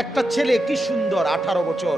একটা ছেলে কি সুন্দর, আঠারো বছর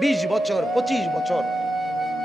২০ বছর ২৫ বছর।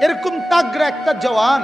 এরকম তাগরা একটা জওয়ান,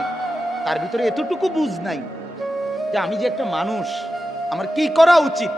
তার ভিতরে এতটুকু বুঝ নাই যে আমি যে একটা মানুষ, আমার কি করা উচিত?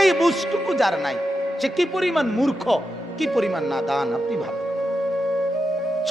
এই বুঝটুকু যার নাই, সে কি পরিমাণ মূর্খ, কি পরিমাণ নাদান, আপনি ভাবেন।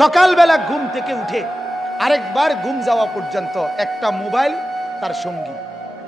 সকালবেলা ঘুম থেকে উঠে আরেকবার ঘুম যাওয়া পর্যন্ত একটা মোবাইল, তার সঙ্গী।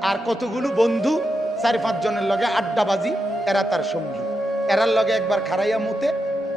আর কতগুলো বন্ধু, চার পাঁচজনের লগে আড্ডাবাজি এরা তার সঙ্গী। এরার লগে একবার খারাইয়া মুতে,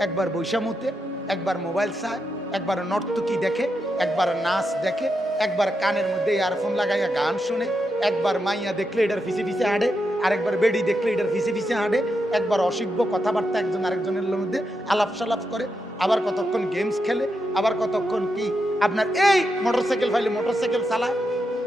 একবার বৈশা মতে, একবার মোবাইল চায়, একবার নর্তকী দেখে, একবার নাচ দেখে, একবার কানের মধ্যে ইয়ারফোন লাগাইয়া গান শুনে, একবার মাইয়া দেখলে এটার ফিসে ফিসে হাঁটে, আরেকবার বেডি দেখলে এটার ফিসে ফিসে হাঁটে, একবার অসিব্য কথাবার্তা একজন আরেকজনের মধ্যে আলাপ সালাপ করে, আবার কতক্ষণ গেমস খেলে, আবার কতক্ষণ কি আপনার এই মোটরসাইকেল ফাইলে মোটরসাইকেল চালায়।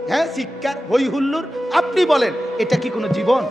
হ্যাঁ শিক্ষার হই হুল্লুর আপনি বলেন, এটা কি কোনো জীবন?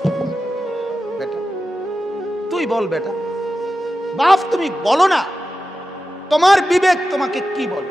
তুই বল বেটা। বাপ, তুমি বলো না। তোমার বিবেক তোমাকে কি বল?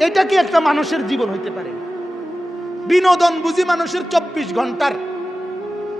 এটা কি একটা মানুষের জীবন হইতে পারে? বিনোদন বুঝি মানুষের চব্বিশ ঘণ্টার।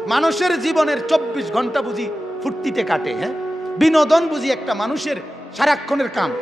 মানুষের জীবনের চব্বিশ ঘণ্টা বুঝি ফুর্তিতে কাটে হ্যাঁ? বিনোদন বুঝি একটা মানুষের সারাক্ষণের কাম।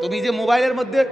তুমি যে মোবাইলের মধ্যে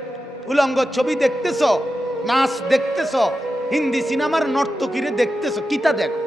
উলঙ্গ ছবি দেখতেছ, নাচ দেখতেছ, হিন্দি সিনেমার নর্তকীরে দেখতেছ, কিতা দেখো?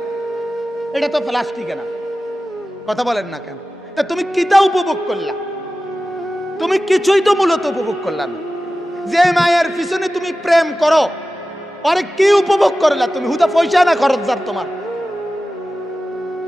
এটা তো প্লাস্টিকে না। কথা বলেন না কেন? তা তুমি কিতা উপভোগ করলা? তুমি কিছুই তো মূলত উপভোগ করলা না। যে মায়ের পিছনে তুমি প্রেম করো, আরে কি উপভোগ করলা তুমি? হুদা পয়সা না খরচ যার তোমার?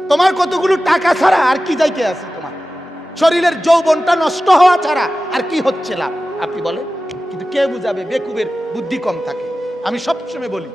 তোমার কতগুলো টাকা ছাড়া আর কি যাইতে আছে তোমার? শরীরের যৌবনটা নষ্ট হওয়া ছাড়া আর কি হচ্ছে লাভ? আপনি বলেন। কিন্তু কে বুঝাবে? বেকুবের বুদ্ধি কম থাকে। আমি সবসময় বলি,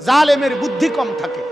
জালেমের বুদ্ধি কম থাকে,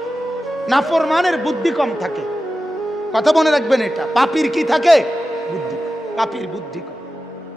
নাফরমানের বুদ্ধি কম থাকে। কথা মনে রাখবেন এটা। পাপির কি থাকে? বুদ্ধি। পাপির বুদ্ধি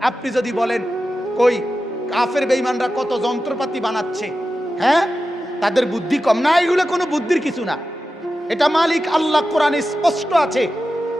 আপনি যদি বলেন, কই, কাফের বেইমানরা কত যন্ত্রপাতি বানাচ্ছে? হ্যাঁ? তাদের বুদ্ধি কম। না, এগুলো কোনো বুদ্ধির কিছু না। এটা মালিক আল্লাহ কোরআনে স্পষ্ট আছে।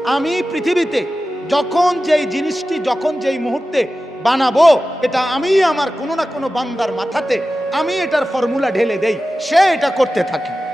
আমি পৃথিবীতে যখন যেই জিনিসটি, যখন যেই মুহূর্তে বানাবো, এটা আমি আমার কোনো না কোনো বান্দার মাথাতে, আমি এটার ফর্মুলা ঢেলে দেই। সে এটা করতে থাকে।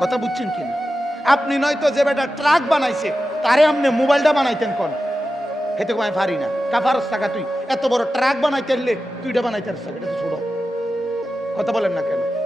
কথা বুঝছেন কিনা? আপনি নয়তো যে বেটা ট্রাক বানাইছে, তারে আপনি মোবাইলটা বানাইতেন কোন। হেতে কমায় পারি না। কাফারস টাকা তুই। এত বড় ট্রাক বানাইতে এলে তুইটা বানাইতে এটা তো ছোট। কথা বলেন না কেন?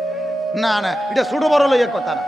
না না, এটা ছোট বড় লইয়া কথা না।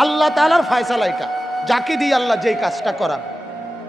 আল্লাহ তালার ফায়সালা এটা। যাকে দিয়ে আল্লাহ যেই কাজটা করা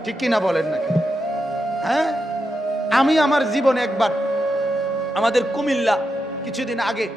ঠিক কিনা বলেন না হ্যাঁ? আমি আমার জীবনে একবার আমাদের কুমিল্লা, কিছুদিন আগে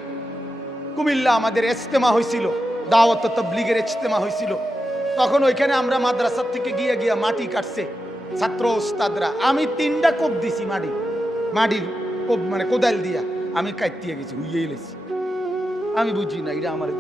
কুমিল্লা আমাদের ইজতেমা হয়েছিল দাওয়াত তবলিগের ইজতেমা হয়েছিল তখন ওইখানে আমরা মাদ্রাসার থেকে গিয়ে গিয়ে মাটি কাটছে। ছাত্র ওস্তাদরা আমি তিনটা কোপ দিছি মাটি। মাটির কোপ মানে কোদাল দিয়া আমি কাটিয়ে গেছি হুইয়ে এলেছি আমি বুঝি না, এটা আমার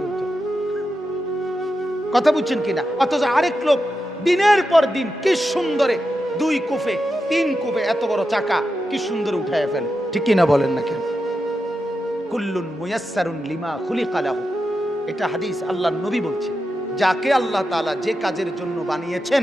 কথা বুঝছেন কিনা? অথচ আরেক লোক দিনের পর দিন কি সুন্দরে দুই কুফে তিন কুফে এত বড় চাকা কি সুন্দর উঠায় ফেলে। ঠিক কিনা বলেন না কেন? কুল্লুন মুয়াসসারুন লিমা খুলিকা লাহু। এটা হাদিস আল্লাহ নবী বলছে। যাকে আল্লাহ তালা যে কাজের জন্য বানিয়েছেন,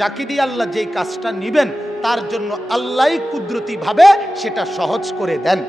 যাকে দিয়ে আল্লাহ যেই কাজটা নিবেন, তার জন্য আল্লাহ কুদরতিভাবে সেটা সহজ করে দেন।